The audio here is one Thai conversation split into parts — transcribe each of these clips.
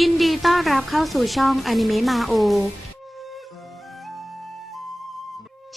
ยินดีต้อนรับเข้าสู่ช่องอนิเมะมาโอ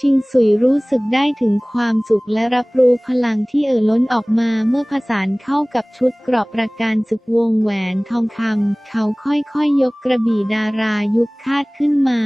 ชิงสุยรู้สึกได้ถึงความสุขและรับรู้พลังที่เอ่อล้นออกมาเมื่อผสานเข้ากับชุดเกราะประการศึกวงแหวนทองคำเขาค่อยๆยยกกระบี่ดารายุคคาดขึ้นมา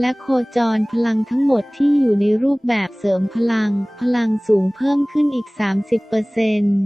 และโคจรพลังทั้งหมดที่อยู่ในรูปแบบเสริมพลัง พลังสูงเพิ่มขึ้นอีก 30%เปอร์เซ็นต์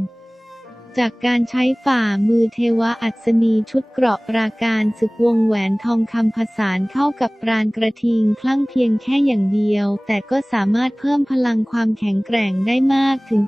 จากการใช้ฝ่ามือเทวะอัศนีชุดเกราะปราการศึกวงแหวนทองคำผสานเข้ากับปราณกระทิงคลั่งเพียงแค่อย่างเดียว แต่ก็สามารถเพิ่มพลังความแข็งแกร่งได้มากถึง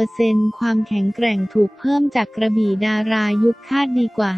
70%ความแข็งแกร่งถูกเพิ่มจากกระบี่ดารายุคคาดดีกว่า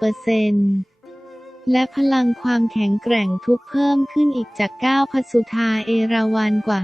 50% และพลังความแข็งแกร่งทุกเพิ่มขึ้นอีกจาก9พสุธาเอราวันกว่า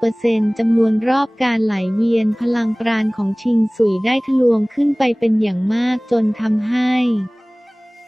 50%จำนวนรอบการไหลเวียนพลังปราณของชิงสุยได้ทะลวงขึ้นไปเป็นอย่างมากจนทำให้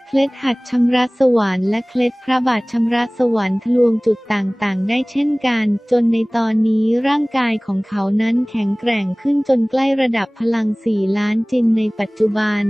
เคล็ดหัดชำระสวรรค์และเคล็ดพระบาทชำระสวรรค์ทะลวงจุดต่างๆ ได้เช่นกัน จนในตอนนี้ร่างกายของเขานั้นแข็งแกร่งขึ้นจนใกล้ระดับพลังสี่ล้านจินในปัจจุบัน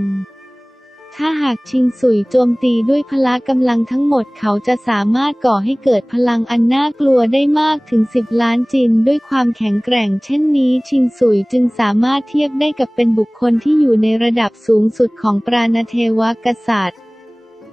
ถ้าหากชิงสุยโจมตีด้วยพละกำลังทั้งหมดเขาจะสามารถก่อให้เกิดพลังอันน่ากลัวได้มากถึง 10 ล้านจิน ด้วยความแข็งแกร่ง เช่นนี้ ชิงสุยจึงสามารถเทียบได้กับเป็นบุคคลที่อยู่ในระดับสูงสุดของปราณเทวกษัตริย์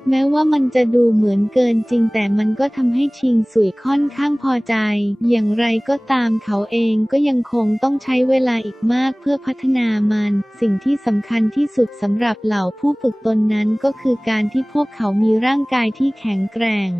แม้ว่ามันจะดูเหมือนเกินจริงแต่มันก็ทำให้ชิงสุยค่อนข้างพอใจ อย่างไรก็ตามเขาเองก็ยังคงต้องใช้เวลาอีกมากเพื่อพัฒนามัน สิ่งที่สำคัญที่สุดสำหรับเหล่าผู้ฝึกตนนั้นก็คือการที่พวกเขามีร่างกายที่แข็งแกร่ง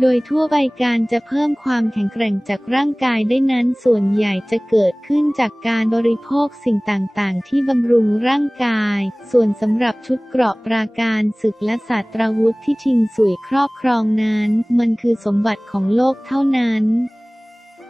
โดยทั่วไปการจะเพิ่มความแข็งแกร่งจากร่างกายได้นั้นส่วนใหญ่จะเกิดขึ้นจากการบริโภคสิ่งต่างๆ ที่บำรุงร่างกาย ส่วนสำหรับชุดเกราะปราการศึกและศาสตราวุธที่ชิงสุยครอบครองนั้น มันคือสมบัติของโลกเท่านั้น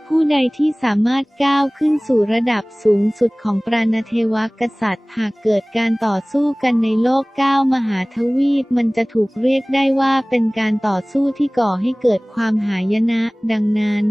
ผู้ใดที่สามารถก้าวขึ้นสู่ระดับสูงสุดของปราณเทวกษัตริย์ หากเกิดการต่อสู้กันในโลกเก้ามหาทวีปมันจะถูกเรียกได้ว่าเป็นการต่อสู้ที่ก่อให้เกิดความหายนะ ดังนั้น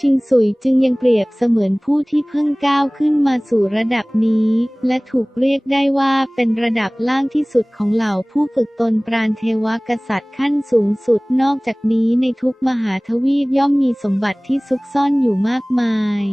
ชิงสุยจึงยังเปรียบเสมือนผู้ที่เพิ่งก้าวขึ้นมาสู่ระดับนี้ และถูกเรียกได้ว่าเป็นระดับล่างที่สุดของเหล่าผู้ฝึกตนปราณเทวกษัตริย์ขั้นสูงสุดนอกจากนี้ในทุกมหาทวีปย่อมมีสมบัติที่ซุกซ่อนอยู่มากมาย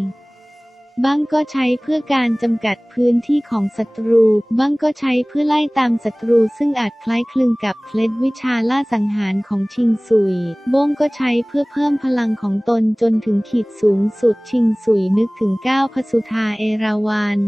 บ้างก็ใช้เพื่อการจำกัดพื้นที่ของศัตรู บ้างก็ใช้เพื่อไล่ตามศัตรูซึ่งอาจคล้ายคลึงกับเคล็ดวิชาล่าสังหารของชิงสุย บ้งก็ใช้เพื่อเพิ่มพลังของตนจนถึงขีดสูงสุดชิงสุยนึกถึงก้าวพสุธาเอราวัน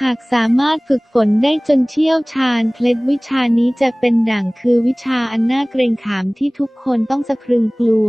หากสามารถฝึกฝนได้จนเชี่ยวชาญ เคล็ดวิชานี้จะเป็นดั่งคือวิชาอันน่าเกรงขามที่ทุกคนต้องสะพรึงกลัว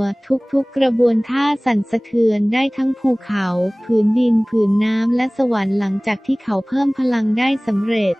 ทุกๆกระบวนท่าสั่นสะเทือนได้ทั้งภูเขา ผืนดิน ผืนน้ำและสวรรค์หลังจากที่เขาเพิ่มพลังได้สำเร็จ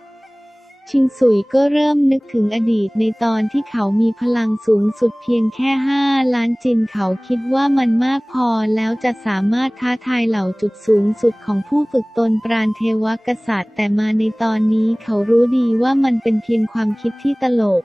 ชิงสุยก็เริ่มนึกถึงอดีตในตอนที่เขามีพลังสูงสุดเพียงแค่ห้าล้านจินเขาคิดว่ามันมากพอแล้วจะสามารถท้าทายเหล่าจุดสูงสุดของผู้ฝึกตนปราณเทวกษัตริย์ แต่มาในตอนนี้เขารู้ดีว่ามันเป็นเพียงความคิดที่ตลก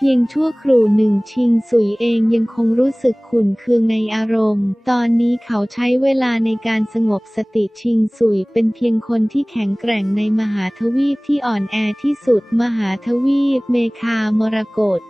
เพียงชั่วครู่หนึ่งชิงสุยเองยังคงรู้สึกขุ่นเคืองในอารมณ์ ตอนนี้เขาใช้เวลาในการสงบสติชิงสุยเป็นเพียงคนที่แข็งแกร่งในมหาทวีปที่อ่อนแอที่สุดมหาทวีปเมคามรกต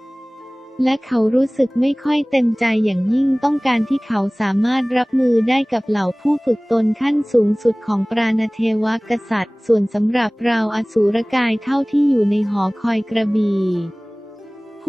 และเขารู้สึกไม่ค่อยเต็มใจอย่างยิ่งต้องการที่เขาสามารถรับมือได้กับเหล่าผู้ฝึกตนขั้นสูงสุดของปราณเทวกษัตริย์ ส่วนสำหรับเราอสูรกายเท่าที่อยู่ในหอคอยกระบี่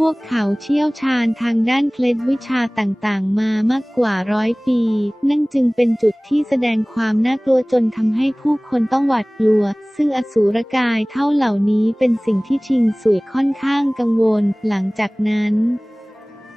วกเขาเชี่ยวชาญทางด้านเคล็ดวิชาต่างๆ มามากกว่าร้อยปี นั่นจึงเป็นจุดที่แสดงความน่ากลัวจนทำให้ผู้คนต้องหวาดกลัว ซึ่งอสูรกายเท่าเหล่านี้เป็นสิ่งที่ชิงสุยค่อนข้างกังวล หลังจากนั้น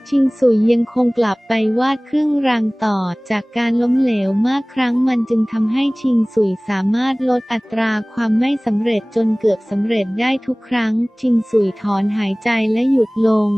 ชิงสุยยังคงกลับไปวาดเครื่องรางต่อ จากการล้มเหลวมากครั้งมันจึงทำให้ชิงสุยสามารถลดอัตราความไม่สำเร็จจนเกือบสำเร็จได้ทุกครั้ง ชิงสุยถอนหายใจและหยุดลง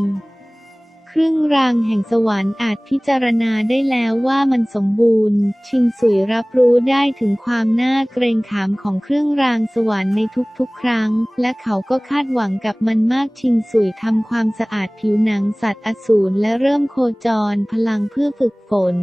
ครื่องรางแห่งสวรรค์อาจพิจารณาได้แล้วว่ามันสมบูรณ์ ชิงสุยรับรู้ได้ถึงความน่าเกรงขามของเครื่องรางสวรรค์ในทุกๆ ครั้ง และเขาก็คาดหวังกับมันมากชิงสุยทำความสะอาดผิวหนังสัตว์อสูรและเริ่มโคจรพลังเพื่อฝึกฝน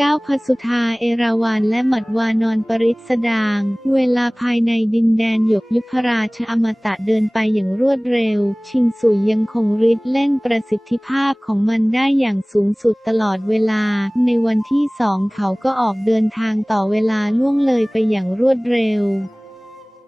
ก้าวพสุธาเอราวันและหมัดวานอนปริศดาง เวลาภายในดินแดนหยกยุพราชอมตะเดินไปอย่างรวดเร็ว ชิงสุยยังคงฤทธิ์เล่นประสิทธิภาพของมันได้อย่างสูงสุดตลอดเวลา ในวันที่สองเขาก็ออกเดินทางต่อเวลาล่วงเลยไปอย่างรวดเร็ว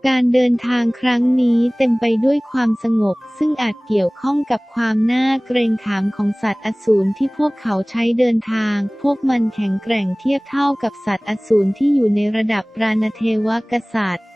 การเดินทางครั้งนี้เต็มไปด้วยความสงบ ซึ่งอาจเกี่ยวข้องกับความน่าเกรงขามของสัตว์อสูรที่พวกเขาใช้เดินทาง พวกมันแข็งแกร่งเทียบเท่ากับสัตว์อสูรที่อยู่ในระดับปราณเทวกษัตริย์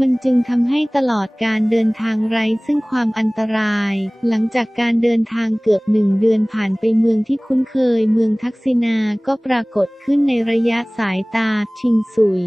มันจึงทำให้ตลอดการเดินทางไร้ซึ่งความอันตราย หลังจากการเดินทางเกือบหนึ่งเดือนผ่านไปเมืองที่คุ้นเคย เมืองทักษิณาก็ปรากฏขึ้นในระยะสายตาชิงสุย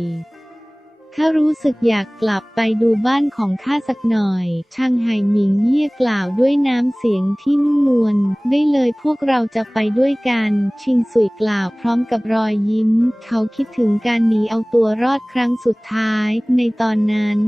ข้ารู้สึกอยากกลับไปดูบ้านของข้าสักหน่อย ช่างไห่หมิงเยี่ยกล่าวด้วยน้ำเสียงที่นุ่มนวล ได้เลยพวกเราจะไปด้วยกัน ชิงสุยกล่าวพร้อมกับรอยยิ้ม เขาคิดถึงการหนีเอาตัวรอดครั้งสุดท้าย ในตอนนั้น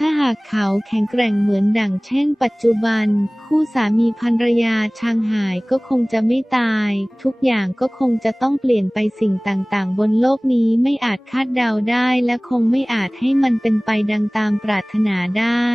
ถ้าหากเขาแข็งแกร่งเหมือนดั่งเช่นปัจจุบัน คู่สามีภรรยาชางหายก็คงจะไม่ตาย ทุกอย่างก็คงจะต้องเปลี่ยนไปสิ่งต่างๆ บนโลกนี้ไม่อาจคาดเดาได้และคงไม่อาจให้มันเป็นไปดังตามปรารถนาได้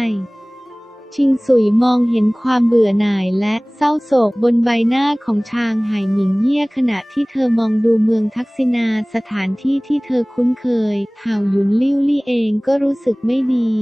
ชิงสุยมองเห็นความเบื่อหน่ายและเศร้าโศกบนใบหน้าของชางไหหมิงเยี่ยขณะที่เธอมองดูเมืองทักษิณาสถานที่ที่เธอคุ้นเคยห่าวหยุนลิ่วลี่เองก็รู้สึกไม่ดี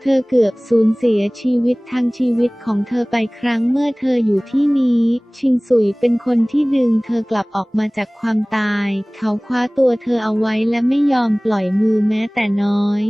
เธอเกือบสูญเสียชีวิตทางชีวิตของเธอไปครั้งเมื่อเธออยู่ที่นี้ ชิงสุยเป็นคนที่ดึงเธอกลับออกมาจากความตาย เขาคว้าตัวเธอเอาไว้และไม่ยอมปล่อยมือแม้แต่น้อย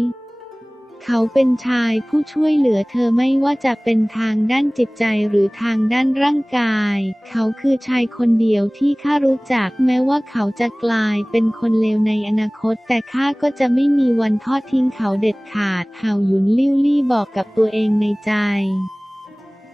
เขาเป็นชายผู้ช่วยเหลือเธอไม่ว่าจะเป็นทางด้านจิตใจหรือทางด้านร่างกาย เขาคือชายคนเดียวที่ข้ารู้จักแม้ว่าเขาจะกลายเป็นคนเลวในอนาคต แต่ข้าก็จะไม่มีวันทอดทิ้งเขาเด็ดขาดเฮาหยุนลิ้วลี่บอกกับตัวเองในใจ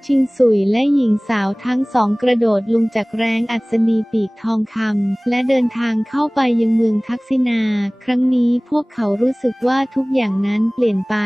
ชิงสุยและหญิงสาวทั้งสองกระโดดลงจากแรงอัศนีปีกทองคำและเดินทางเข้าไปยังเมืองทักษิณา ครั้งนี้พวกเขารู้สึกว่าทุกอย่างนั้นเปลี่ยนไป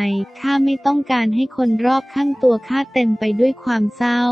ข้าไม่ต้องการให้คนรอบข้างตัวข้าเต็มไปด้วยความเศร้า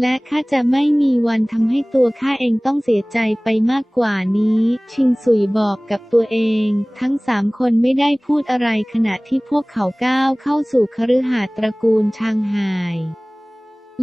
และข้าจะไม่มีวันทำให้ตัวข้าเองต้องเสียใจไปมากกว่านี้ ชิงสุยบอกกับตัวเอง ทั้งสามคนไม่ได้พูดอะไรขณะที่พวกเขาก้าวเข้าสู่คฤหาสน์ตระกูลชางไห่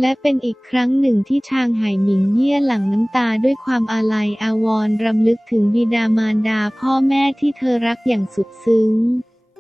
และเป็นอีกครั้งหนึ่งที่ชางไห่หมิงเยี่ยหลั่งน้ำตาด้วยความอาลัยอาวรณ์รำลึกถึงบิดามารดาพ่อแม่ที่เธอรักอย่างสุดซึ้ง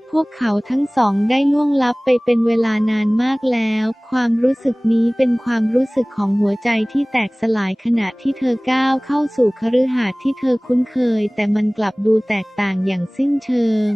พวกเขาทั้งสองได้ล่วงลับไปเป็นเวลานานมากแล้ว ความรู้สึกนี้เป็นความรู้สึกของหัวใจที่แตกสลายขณะที่เธอก้าวเข้าสู่คฤหาสน์ที่เธอคุ้นเคย แต่มันกลับดูแตกต่างอย่างสิ้นเชิง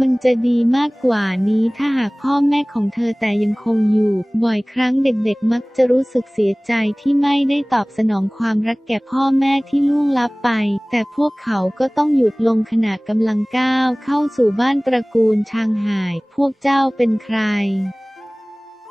มันจะดีมากกว่านี้ถ้าหากพ่อแม่ของเธอแต่ยังคงอยู่ บ่อยครั้งเด็กๆ มักจะรู้สึกเสียใจที่ไม่ได้ตอบสนองความรักแก่พ่อแม่ที่ล่วงลับไป แต่พวกเขาก็ต้องหยุดลงขณะกำลังก้าวเข้าสู่บ้านตระกูลชางหาย พวกเจ้าเป็นใคร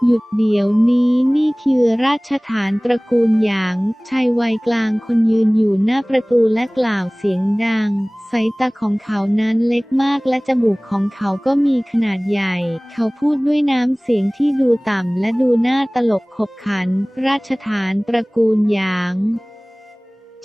หยุดเดี๋ยวนี้นี่คือราชฐานตระกูลหยางชายวัยกลางคนยืนอยู่หน้าประตูและกล่าวเสียงดัง สายตาของเขานั้นเล็กมากและจมูกของเขาก็มีขนาดใหญ่ เขาพูดด้วยน้ำเสียงที่ดูต่ำและดูน่าตลกขบขัน ราชฐานตระกูลหยาง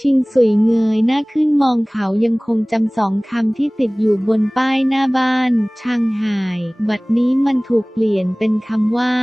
ชิงสุยเงยหน้าขึ้นมองเขายังคงจำสองคำที่ติดอยู่บนป้ายหน้าบ้าน ช่างหาย บัดนี้มันถูกเปลี่ยนเป็นคำว่า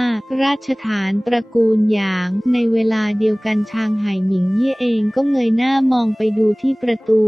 ราชฐานตระกูลหยาง ในเวลาเดียวกันชางหายหมิงเย่เองก็เงยหน้ามองไปดูที่ประตู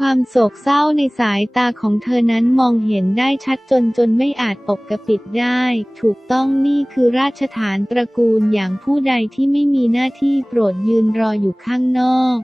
ความโศกเศร้าในสายตาของเธอนั้นมองเห็นได้ชัดจนจนไม่อาจปกปิดได้ ถูกต้องนี่คือราชฐานตระกูลอย่างผู้ใดที่ไม่มีหน้าที่โปรดยืนรออยู่ข้างนอก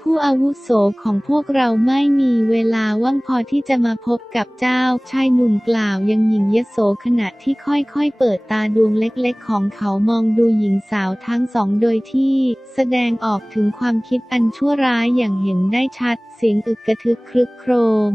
ผู้อาวุโสของพวกเราไม่มีเวลาว่างพอที่จะมาพบกับเจ้า ชายหนุ่มกล่าวยังหญิงยโสขณะที่ค่อยๆ เปิดตาดวงเล็กๆ ของเขามองดูหญิงสาวทั้งสองโดยที่ แสดงออกถึงความคิดอันชั่วร้ายอย่างเห็นได้ชัด เสียงอึกกระทึกครึกโครม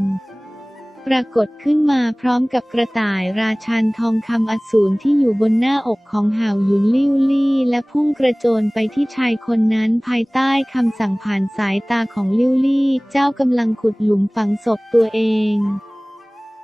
ปรากฏขึ้นมาพร้อมกับกระต่ายราชันทองคำอสูรที่อยู่บนหน้าอกของห่าวหยุนลิ่วลี่และพุ่งกระโจนไปที่ชายคนนั้นภายใต้คำสั่งผ่านสายตาของลิ่วลี่ เจ้ากำลังขุดหลุมฝังศพตัวเอง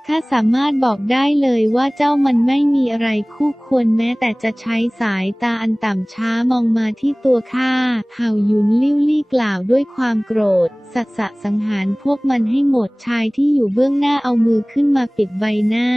ข้าสามารถบอกได้เลยว่าเจ้ามันไม่มีอะไรคู่ควรแม้แต่จะใช้สายตาอันต่ำช้ามองมาที่ตัวข้าเห่าหยุนลิ้วลี่กล่าวด้วยความโกรธ สัตสะสังหารพวกมันให้หมดชายที่อยู่เบื้องหน้าเอามือขึ้นมาปิดใบหน้า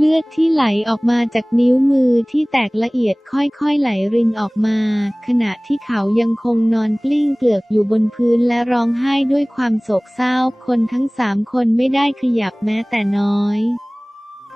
เลือดที่ไหลออกมาจากนิ้วมือที่แตกละเอียดค่อยๆไหลรินออกมา ขณะที่เขายังคงนอนกลิ้งเกลือกอยู่บนพื้นและร้องไห้ด้วยความโศกเศร้า คนทั้งสามคนไม่ได้ขยับแม้แต่น้อย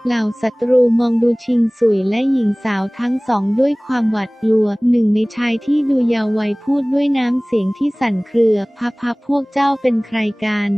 เหล่าศัตรูมองดูชิงสุยและหญิงสาวทั้งสองด้วยความหวาดกลัว หนึ่งในชายที่ดูยาววัยพูดด้วยน้ำเสียงที่สั่นเครือพับพับพวกเจ้าเป็นใครกัน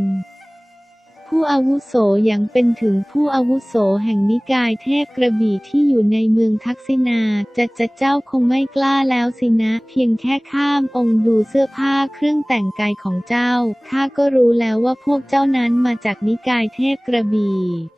ผู้อาวุโสยังเป็นถึงผู้อาวุโสแห่งนิกายเทพกระบี่ที่อยู่ในเมืองทักษิณาจะจะเจ้าคงไม่กล้าแล้วสินะ เพียงแค่ข้ามองค์ดูเสื้อผ้าเครื่องแต่งกายของเจ้าข้าก็รู้แล้วว่าพวกเจ้านั้นมาจากนิกายเทพกระบี่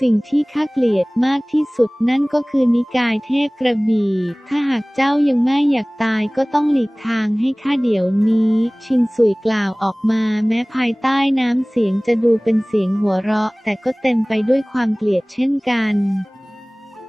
สิ่งที่ข้าเกลียดมากที่สุดนั่นก็คือนิกายเทพกระบี่ ถ้าหากเจ้ายังไม่อยากตายก็ต้องหลีกทางให้ข้าเดี๋ยวนี้ ชิงสุยกล่าวออกมาแม้ภายใต้น้ำเสียงจะดูเป็นเสียงหัวเราะ แต่ก็เต็มไปด้วยความเกลียดเช่นกัน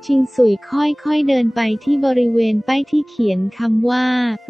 ชิงสุยค่อยๆเดินไปที่บริเวณป้ายที่เขียนคำว่า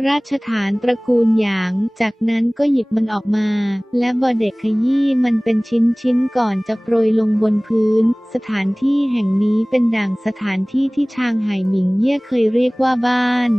ราชฐานตระกูลหยาง จากนั้นก็หยิบมันออกมา และบอเด็กขยี้มันเป็นชิ้นๆก่อนจะโปรยลงบนพื้น สถานที่แห่งนี้เป็นด่างสถานที่ที่ชางไห่หมิงเย่เคยเรียกว่าบ้าน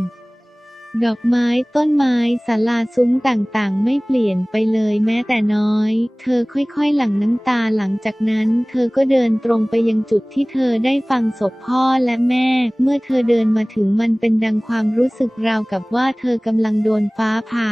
ดอกไม้ต้นไม้ศาลาซุ้มต่างๆ ไม่เปลี่ยนไปเลยแม้แต่น้อย เธอค่อยๆหลั่งน้ำตาหลังจากนั้น เธอก็เดินตรงไปยังจุดที่เธอได้ฟังศพพ่อและแม่ เมื่อเธอเดินมาถึงมันเป็นดังความรู้สึกราวกับว่าเธอกำลังโดนฟ้าผ่า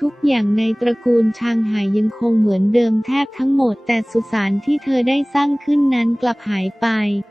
ทุกอย่างในตระกูลชางหายยังคงเหมือนเดิมแทบทั้งหมด แต่สุสานที่เธอได้สร้างขึ้นนั้นกลับหายไป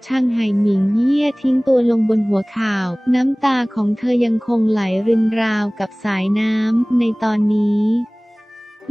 ชางไห่หมิงเยี่ยทิ้งตัวลงบนหัวข่าว น้ำตาของเธอยังคงไหลรินราวกับสายน้ำในตอนนี้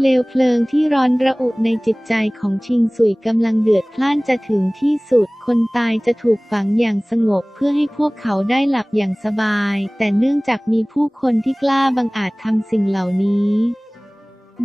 เปลวเพลิงที่ร้อนระอุในจิตใจของชิงสุยกำลังเดือดพล่านจะถึงที่สุด คนตายจะถูกฝังอย่างสงบเพื่อให้พวกเขาได้หลับอย่างสบาย แต่เนื่องจากมีผู้คนที่กล้าบังอาจทำสิ่งเหล่านี้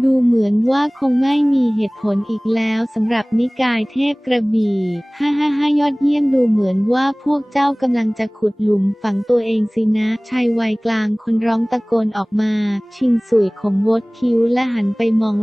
ดูเหมือนว่าคงไม่มีเหตุผลอีกแล้วสำหรับนิกายเทพกระบี่ฮ่าฮ่าฮ่ายอดเยี่ยมดูเหมือนว่าพวกเจ้ากำลังจะขุดหลุมฝังตัวเองสินะ ชายวัยกลางคนร้องตะโกนออกมา ชิงสุยขมวดคิ้วและหันไปมอง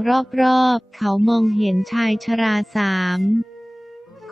รอบๆ เขามองเห็นชายชราสาม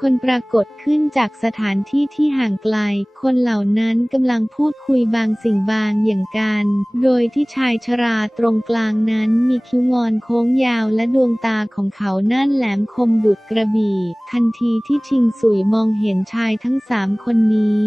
คนปรากฏขึ้นจากสถานที่ที่ห่างไกล คนเหล่านั้นกำลังพูดคุยบางสิ่งบางอย่างกัน โดยที่ชายชราตรงกลางนั้นมีคิ้วงอนโค้งยาวและดวงตาของเขานั่นแหลมคมดุดกระบี่ ทันทีที่ชิงสุยมองเห็นชายทั้งสามคนนี้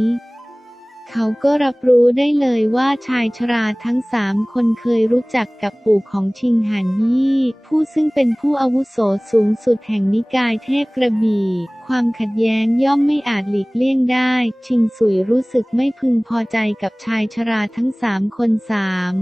เขาก็รับรู้ได้เลยว่าชายชราทั้งสามคนเคยรู้จักกับปู่ของชิงหันยี่ ผู้ซึ่งเป็นผู้อาวุโสสูงสุดแห่งนิกายเทพกระบี่ ความขัดแย้งย่อมไม่อาจหลีกเลี่ยงได้ ชิงสุยรู้สึกไม่พึงพอใจกับชายชราทั้งสามคนสาม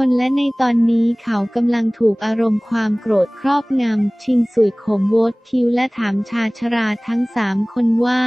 คนและในตอนนี้เขากำลังถูกอารมณ์ความโกรธครอบงำ ชิงสุยขมโวดคิวและถามชาชราทั้งสามคนว่า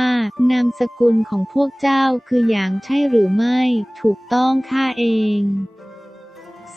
นามสกุลของพวกเจ้าคืออย่างใช่หรือไม่ ถูกต้องข้าเอง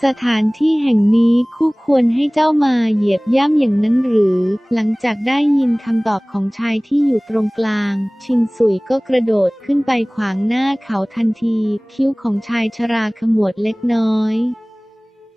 สถานที่แห่งนี้คู่ควรให้เจ้ามาเหยียบย่ำอย่างนั้นหรือ หลังจากได้ยินคำตอบของชายที่อยู่ตรงกลาง ชิงสุยก็กระโดดขึ้นไปขวางหน้าเขาทันที คิ้วของชายชราขมวดเล็กน้อย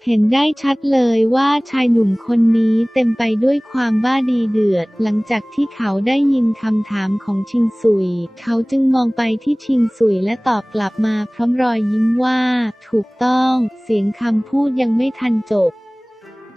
เห็นได้ชัดเลยว่าชายหนุ่มคนนี้เต็มไปด้วยความบ้าดีเดือด หลังจากที่เขาได้ยินคำถามของชิงสุย เขาจึงมองไปที่ชิงสุยและตอบกลับมาพร้อมรอยยิ้มว่า ถูกต้อง เสียงคำพูดยังไม่ทันจบ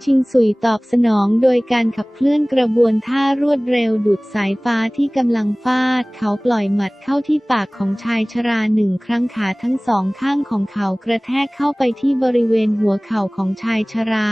ชิงสุยตอบสนองโดยการขับเคลื่อนกระบวนท่ารวดเร็วดุดสายฟ้าที่กำลังฟาด เขาปล่อยหมัดเข้าที่ปากของชายชราหนึ่งครั้งขาทั้งสองข้างของเขากระแทกเข้าไปที่บริเวณหัวเข่าของชายชรา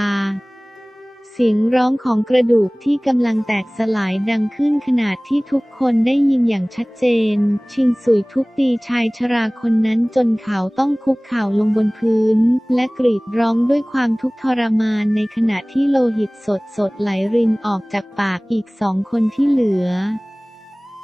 เสียงร้องของกระดูกที่กำลังแตกสลายดังขึ้นขนาดที่ทุกคนได้ยินอย่างชัดเจน ชิงสุยทุบตีชายชราคนนั้นจนเขาต้องคุกเข่าลงบนพื้น และกรีดร้องด้วยความทุกข์ทรมานในขณะที่โลหิตสดสดๆไหลรินออกจากปากอีกสองคนที่เหลือ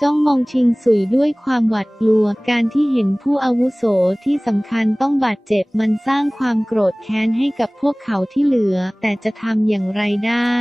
จ้องมองชิงสุยด้วยความหวาดกลัว การที่เห็นผู้อาวุโสที่สำคัญต้องบาดเจ็บมันสร้างความโกรธแค้นให้กับพวกเขาที่เหลือ แต่จะทำอย่างไรได้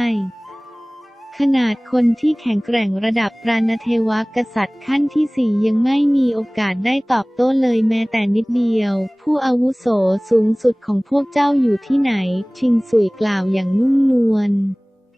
ขนาดคนที่แข็งแกร่งระดับปราณเทวกษัตริย์ขั้นที่สี่ยังไม่มีโอกาสได้ตอบโต้เลยแม้แต่นิดเดียว ผู้อาวุโสสูงสุดของพวกเจ้าอยู่ที่ไหน ชิงสุยกล่าวอย่างนุ่มนวล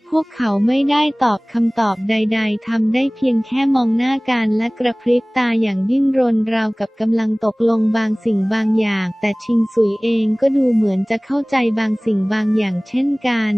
พวกเขาไม่ได้ตอบคำตอบใด ๆทำได้เพียงแค่มองหน้ากันและกระพริบตาอย่างดิ้นรนราวกับกำลังตกลงบางสิ่งบางอย่าง แต่ชิงสุยเองก็ดูเหมือนจะเข้าใจบางสิ่งบางอย่างเช่นกัน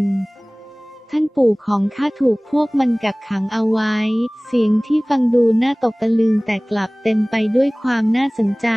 ท่านปู่ของข้าถูกพวกมันกักขังเอาไว้ เสียงที่ฟังดูน่าตกตะลึงแต่กลับเต็มไปด้วยความน่าสนใจ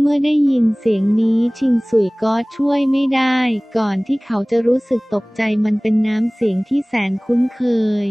เมื่อได้ยินเสียงนี้ชิงสุยก็ช่วยไม่ได้ ก่อนที่เขาจะรู้สึกตกใจมันเป็นน้ำเสียงที่แสนคุ้นเคย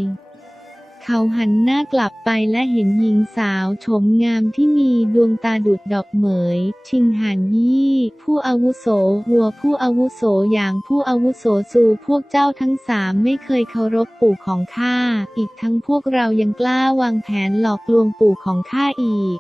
เขาหันหน้ากลับไปและเห็นหญิงสาวโฉมงามที่มีดวงตาดุดดอกเหมย ชิงหานยี่ ผู้อาวุโสหัวผู้อาวุโสอย่างผู้อาวุโสสู่พวกเจ้าทั้งสามไม่เคยเคารพปู่ของข้า อีกทั้งพวกเรายังกล้าวางแผนหลอกลวงปู่ของข้าอีก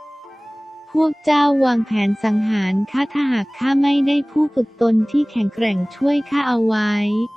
พวกเจ้าวางแผนสังหารข้าถ้าหากข้าไม่ได้ผู้ฝึกตนที่แข็งแกร่งช่วยข้าเอาไว้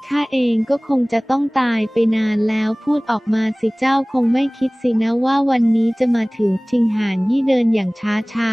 ข้าเองก็คงจะต้องตายไปนานแล้วพูดออกมาสิเจ้าคงไม่คิดสินะว่าวันนี้จะมาถึงจิงหานยี่เดินอย่างช้าช้า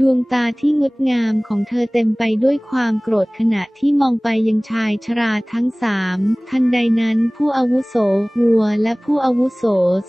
ดวงตาที่งดงามของเธอเต็มไปด้วยความโกรธขณะที่มองไปยังชายชราทั้งสามทันใดนั้นผู้อาวุโสหัวและผู้อาวุโส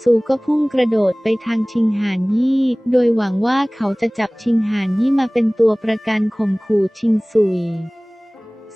สูก็พุ่งกระโดดไปทางชิงหานยี่ โดยหวังว่าเขาจะจับชิงหานยี่มาเป็นตัวประกันข่มขู่ชิงซุย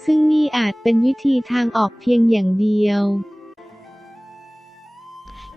ซึ่งนี่อาจเป็นวิธีทางออกเพียงอย่างเดียว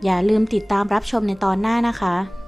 อย่าลืมติดตามรับชมในตอนหน้านะคะ